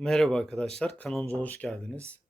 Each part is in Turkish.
Merhaba arkadaşlar, kanalımıza hoş geldiniz.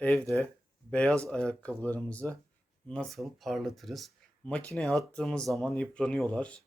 Evde beyaz ayakkabılarımızı nasıl parlatırız? Makineye attığımız zaman yıpranıyorlar.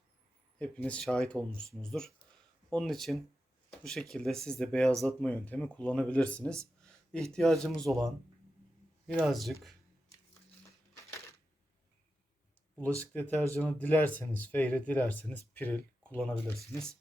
Hepiniz şahit olmuşsunuzdur. Onun için bu şekilde siz de beyazlatma yöntemi kullanabilirsiniz. İhtiyacımız olan birazcık bulaşık deterjanı dilerseniz, feyre dilerseniz piril kullanabilirsiniz.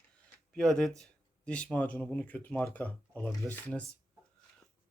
Bir adet diş macunu bunu kötü marka alabilirsiniz.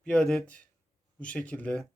Bir adet bu şekilde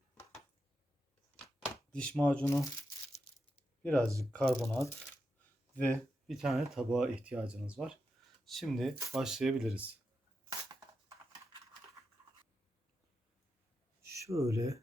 diş macunu, birazcık karbonat ve bir tane tabağa ihtiyacınız var. Şimdi başlayabiliriz. Şöyle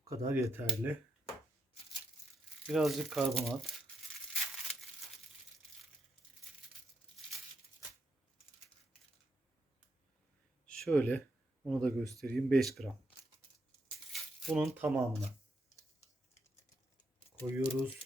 bu kadar yeterli. Birazcık karbonat. Şöyle bunu da göstereyim 5 gram. Bunun tamamını koyuyoruz.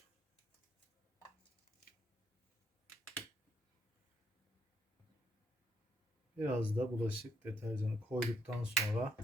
Biraz da bulaşık deterjanı koyduktan sonra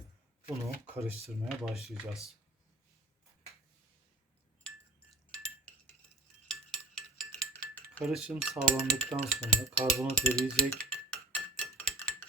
bunu karıştırmaya başlayacağız. Karışım sağlandıktan sonra karbonat eriyecek.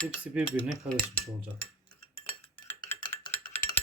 Hepsi birbirine karışmış olacak.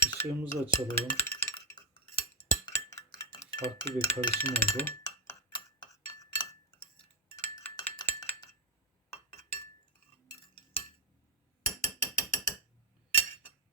Işığımızı açalım. Farklı bir karışım oldu.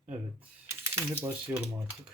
Evet. Şimdi başlayalım artık.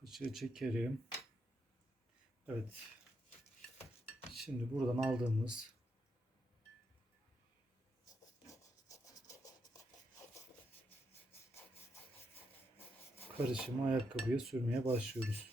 Kaşığı çekerim. Evet. Şimdi buradan aldığımız karışımı ayakkabıya sürmeye başlıyoruz.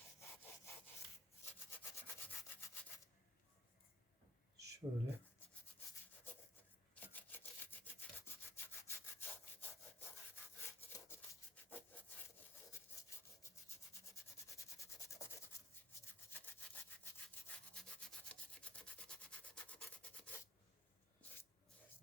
Şöyle.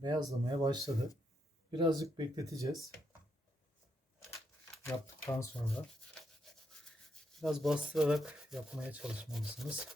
Beyazlamaya başladı. Birazcık bekleteceğiz yaptıktan sonra biraz bastırarak yapmaya çalışmalısınız.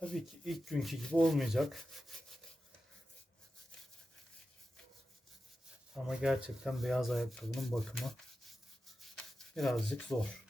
Tabii ki ilk günkü gibi olmayacak. Ama gerçekten beyaz ayakkabının bakımı birazcık zor.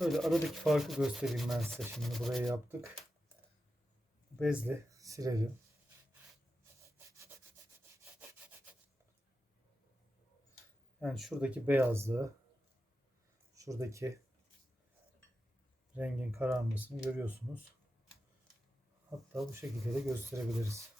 Şöyle aradaki farkı göstereyim ben size şimdi buraya yaptık. Bezle silelim. Yani şuradaki beyazlığı şuradaki rengin kararmasını görüyorsunuz. Hatta bu şekilde de gösterebiliriz.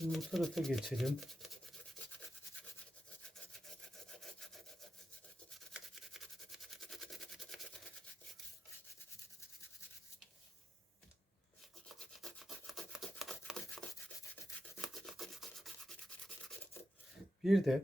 Şimdi bu tarafa geçelim. Bir de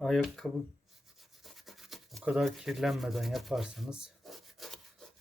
ayakkabı bu kadar kirlenmeden yaparsanız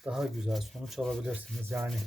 daha güzel sonuç alabilirsiniz. Yani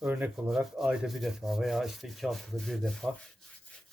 örnek olarak ayda bir defa veya işte iki haftada bir defa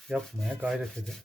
yapmaya gayret edin.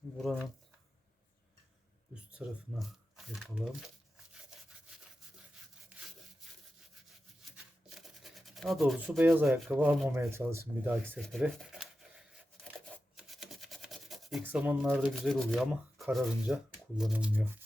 Şimdi buranın üst tarafına yapalım. Daha doğrusu beyaz ayakkabı almamaya çalışın bir dahaki sefere. İlk zamanlarda güzel oluyor ama kararınca kullanılmıyor.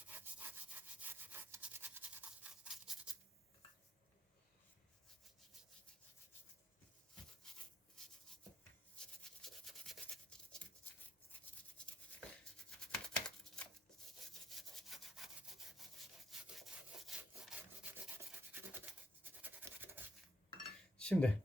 Şimdi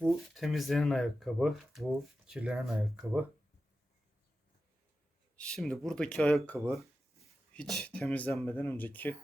bu temizlenen ayakkabı, bu kirlenen ayakkabı. Şimdi buradaki ayakkabı hiç temizlenmeden önceki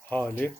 hali.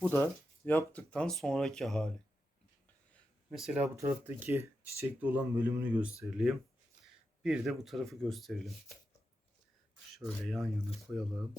Bu da yaptıktan sonraki hali. Mesela bu taraftaki çiçekli olan bölümünü gösterelim. Bir de bu tarafı gösterelim. Şöyle yan yana koyalım.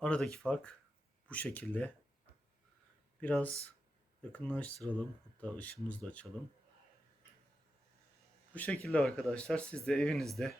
Aradaki fark bu şekilde. Biraz yakınlaştıralım. Hatta ışığımızı da açalım. Bu şekilde arkadaşlar siz de evinizde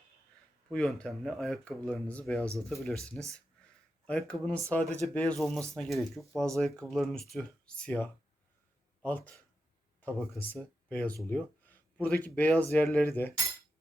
bu yöntemle ayakkabılarınızı beyazlatabilirsiniz. Ayakkabının sadece beyaz olmasına gerek yok. Bazı ayakkabıların üstü siyah, alt tabakası beyaz oluyor. Buradaki beyaz yerleri de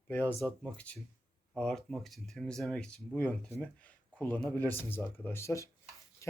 beyazlatmak için, ağartmak için, temizlemek için bu yöntemi kullanabilirsiniz arkadaşlar.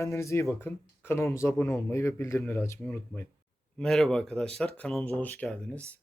Kendinize iyi bakın. Kanalımıza abone olmayı ve bildirimleri açmayı unutmayın. Merhaba arkadaşlar, kanalımıza hoş geldiniz.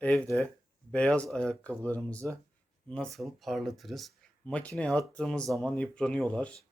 Evde beyaz ayakkabılarımızı nasıl parlatırız? Makineye attığımız zaman yıpranıyorlar.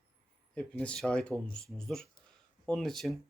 Hepiniz şahit olmuşsunuzdur. Onun için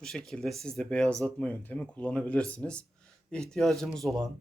bu şekilde siz de beyazlatma yöntemi kullanabilirsiniz. İhtiyacımız olan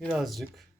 birazcık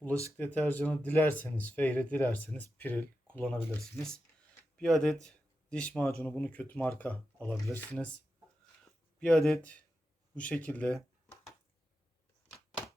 bulaşık deterjanı dilerseniz, feyre dilerseniz piril kullanabilirsiniz. Bir adet diş macunu bunu kötü marka alabilirsiniz. Bir adet bu şekilde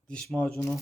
diş macunu,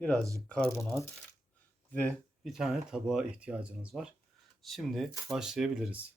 birazcık karbonat ve bir tane tabağa ihtiyacınız var. Şimdi başlayabiliriz.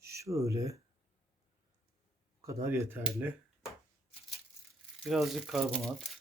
Şöyle bu kadar yeterli. Birazcık karbonat.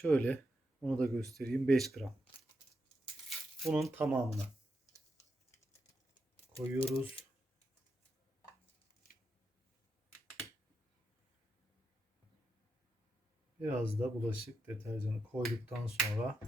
Şöyle bunu da göstereyim 5 gram. Bunun tamamını koyuyoruz. Biraz da bulaşık deterjanı koyduktan sonra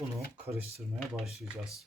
bunu karıştırmaya başlayacağız.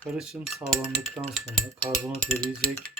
Karışım sağlandıktan sonra karbonat eriyecek.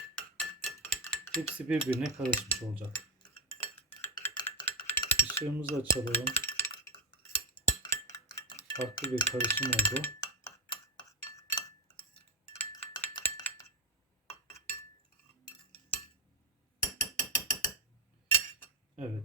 Hepsi birbirine karışmış olacak. Işığımızı açalım. Farklı bir karışım oldu. Evet.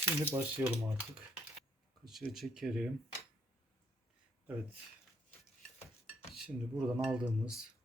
Şimdi başlayalım artık. Kaşığı çekerim. Evet. Şimdi buradan aldığımız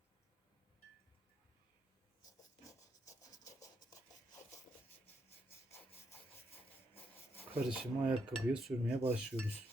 karışımı ayakkabıya sürmeye başlıyoruz.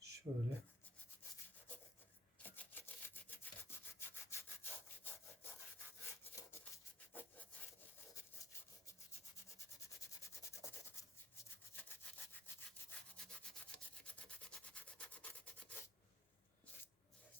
Şöyle.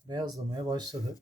beyazlamaya başladı.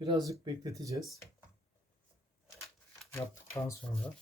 Birazcık bekleteceğiz. Yaptıktan sonra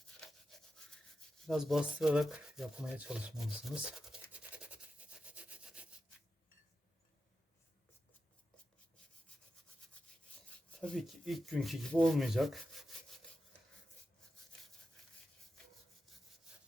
biraz bastırarak yapmaya çalışmalısınız. Tabii ki ilk günkü gibi olmayacak.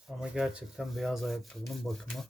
Ama gerçekten beyaz ayakkabının bakımı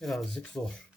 birazcık zor.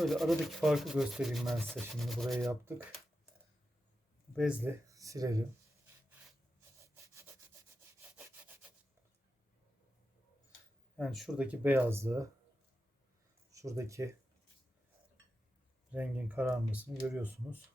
Şöyle aradaki farkı göstereyim ben size şimdi buraya yaptık. Bezle silelim. Yani şuradaki beyazlığı şuradaki rengin kararmasını görüyorsunuz.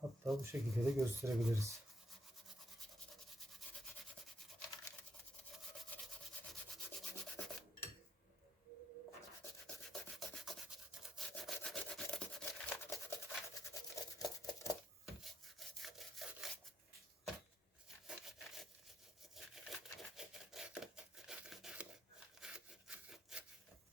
Hatta bu şekilde de gösterebiliriz.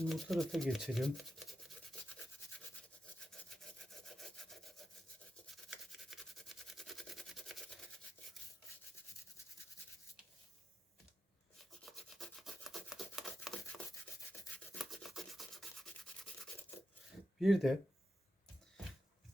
Şimdi bu tarafa geçelim. Bir de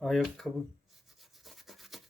ayakkabı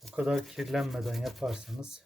bu kadar kirlenmeden yaparsanız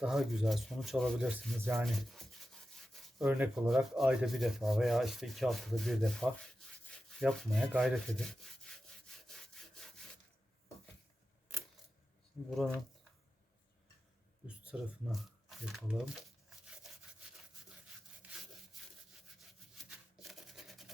daha güzel sonuç alabilirsiniz. Yani örnek olarak ayda bir defa veya işte iki haftada bir defa yapmaya gayret edin. Şimdi buranın üst tarafına yapalım.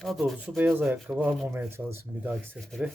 Daha doğrusu beyaz ayakkabı almamaya çalışın bir dahaki sefere.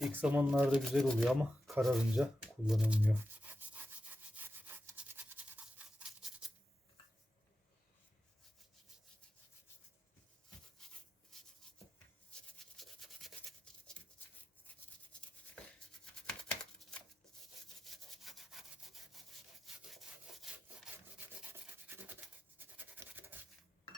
İlk zamanlarda güzel oluyor ama kararınca kullanılmıyor.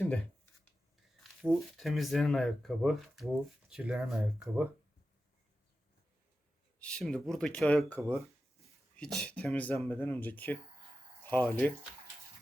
Şimdi bu temizlenen ayakkabı, bu kirlenen ayakkabı. Şimdi buradaki ayakkabı hiç temizlenmeden önceki hali.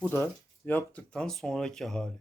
Bu da yaptıktan sonraki hali.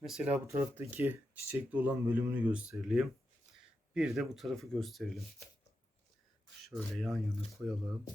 Mesela bu taraftaki çiçekli olan bölümünü gösterelim. Bir de bu tarafı gösterelim. Şöyle yan yana koyalım.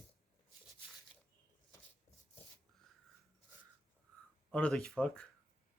Aradaki fark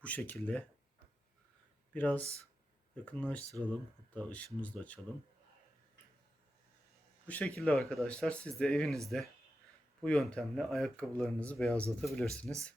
bu şekilde. Biraz yakınlaştıralım. Hatta ışığımızı da açalım. Bu şekilde arkadaşlar siz de evinizde bu yöntemle ayakkabılarınızı beyazlatabilirsiniz.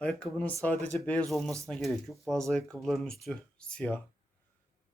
Ayakkabının sadece beyaz olmasına gerek yok. Bazı ayakkabıların üstü siyah,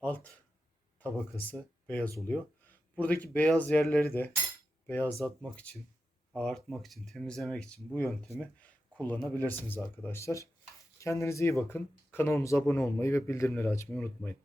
alt tabakası beyaz oluyor. Buradaki beyaz yerleri de beyazlatmak için, ağartmak için, temizlemek için bu yöntemi kullanabilirsiniz arkadaşlar. Kendinize iyi bakın. Kanalımıza abone olmayı ve bildirimleri açmayı unutmayın.